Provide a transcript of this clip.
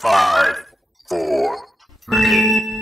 Five, four, three,